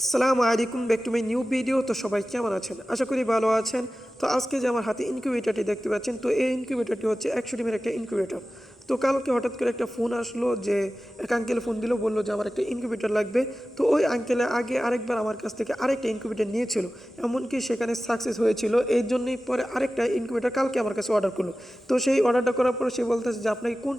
আসসালামু আলাইকুম, back to my new video. তো সবাই কেমন আছেন? আশা করি ভালো আছেন। তো আজকে যে আমার হাতে ইনকিউবেটারটি দেখতে পাচ্ছেন, তো এই ইনকিউবেটারটি হচ্ছে একশো ডিমের একটা ইনকিউবেটার তো কালকে হঠাৎ করে একটা ফোন আসলো যে এক আঙ্কেল ফোন দিল, বলল যে আমার একটা ইনকিউবেটার লাগবে। তো ওই আঙ্কেলে আগে আরেকবার আমার কাছ থেকে আরেকটা ইনকিউবেটার নিয়েছিল, এমনকি সেখানে সাকসেস হয়েছিল। এই জন্যই পরে আরেকটা ইনকিউবেটার কালকে আমার কাছে অর্ডার করল। তো সেই অর্ডারটা করার পরে সে বলতেছে যে, আপনাকে কোন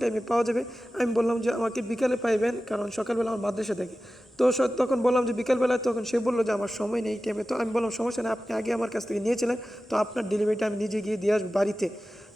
টাইমে পাওয়া যাবে? আমি বললাম যে, আমাকে বিকালে পাইবেন, কারণ সকালবেলা আমার মাদ্রাসা থেকে। তো তখন বললাম যে বিকালবেলা তখন সে বলল যে, আমার সময় নেই টাইমে তো আমি বললাম, সমস্যা নেই, আপনি আগে আমার কাছ থেকে নিয়েছিলেন, তো আপনার ডেলিভারিটা আমি নিজে গিয়ে দিয়ে আসব বাড়িতে।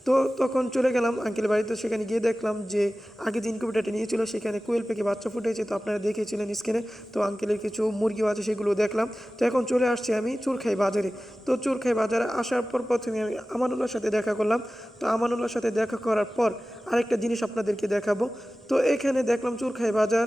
তো তখন চলে গেলাম আঙ্কেলের বাড়িতে। সেখানে গিয়ে দেখলাম যে, আগে যে ইনকিউবেটারটা নিয়েছিল, সেখানে কোয়েল পেকে বাচ্চা ফুটেছে, তো আপনারা দেখেছিলেন স্ক্রিনে তো আঙ্কেলের কিছু মুরগিও আছে, সেগুলো দেখলাম। তো এখন চলে আসছি আমি চুরখাই বাজারে। তো চুরখাই বাজারে আসার পর প্রথমে আমি আমানুল্লাহর সাথে দেখা করলাম। তো আমানুল্লাহর সাথে দেখা করার পর আরেকটা জিনিস আপনাদেরকে দেখাবো। তো এখানে দেখলাম চুরখাই বাজার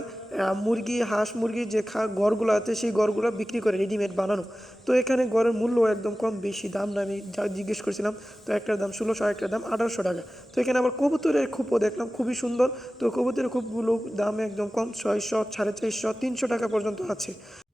মুরগি, হাঁস মুরগি যে খা গড়গুলো আছে, সেই গড়গুলো বিক্রি করে রেডিমেড বানানো। তো এখানে গড়ের মূল্য একদম কম বেশি দাম না, আমি যা জিজ্ঞেস করছিলাম, তো একটার দাম ষোলোশো একটার দাম আঠারোশো টাকা। তো এখানে আবার কবুতরের খুপও দেখলাম, খুবই সুন্দর। তো কবুতরের খুবগুলো দাম একদম কম, ছয়শো, সাড়ে চারশো, তিনশো টাকা পর্যন্ত আছে।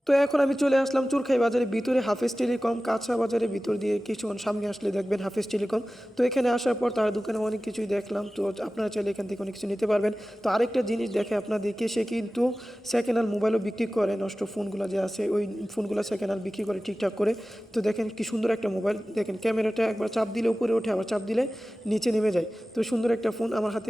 তো এখন আমি চলে আসলাম চুরখাই বাজারের ভিতরে, হাফেজ টেলিকম, কাঁচা বাজারের ভিতর দিয়ে কিছুক্ষণ সামনে আসলে দেখবেন হাফেজ টেলিকম। তো এখানে আসার পর তার দোকানে অনেক কিছুই দেখলাম, তো আপনারা চাইলে এখান থেকে অনেক কিছু নিতে পারবেন। তো আরেকটা জিনিস দেখে আপনাদেরকে, সে কিন্তু সেকেন্ড হ্যান্ড মোবাইলও বিক্রি করে, নষ্ট ফোনগুলো যে আছে, ওই ফোনগুলো সেকেন্ড হ্যান্ড বিক্রি করে ঠিকঠাক করে। তো দেখেন কি সুন্দর একটা মোবাইল দেখেন ক্যামেরাটা একবার চাপ দিলে উপরে ওঠে, আবার চাপ দিলে নিচে নেমে যায়। তো সুন্দর একটা ফোন আমার হাতে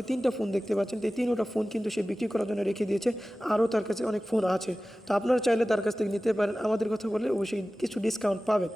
তিনটা ফোন দেখতে পাচ্ছেন, তো এই তিনটা ফোন কিন্তু সে বিক্রি করার জন্য রেখে দিয়েছে, আরও তার কাছে অনেক ফোন আছে। তো আপনারা চাইলে তার কাছ থেকে নিতে পারেন। আমাদের কথা বলে অবশ্যই কিছু ডিসকাউন্ট পাবেন।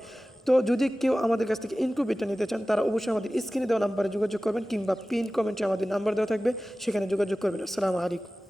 তো যদি কেউ আমাদের কাছ থেকে ইনকুবিটা নিতে চান, তারা অবশ্যই আমাদের স্ক্রিনে দেওয়া নাম্বারে যোগাযোগ করবেন কিংবা পিন কমেন্টে আমাদের নাম্বার দেওয়া থাকবে, সেখানে যোগাযোগ করবেন। আসসালামু আলাইকুম।